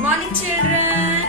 morning children.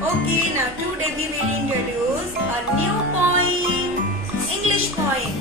Okay, now today we will introduce a new poem, English poem.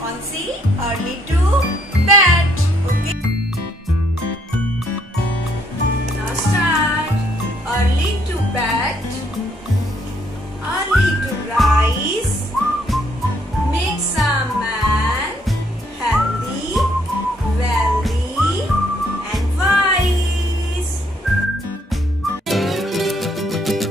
On see early to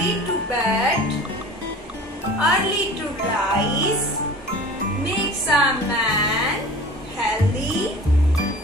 Early to bed, early to rise, makes a man healthy,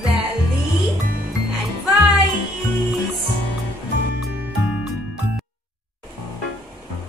wealthy, and wise.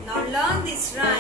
Now learn this rhyme.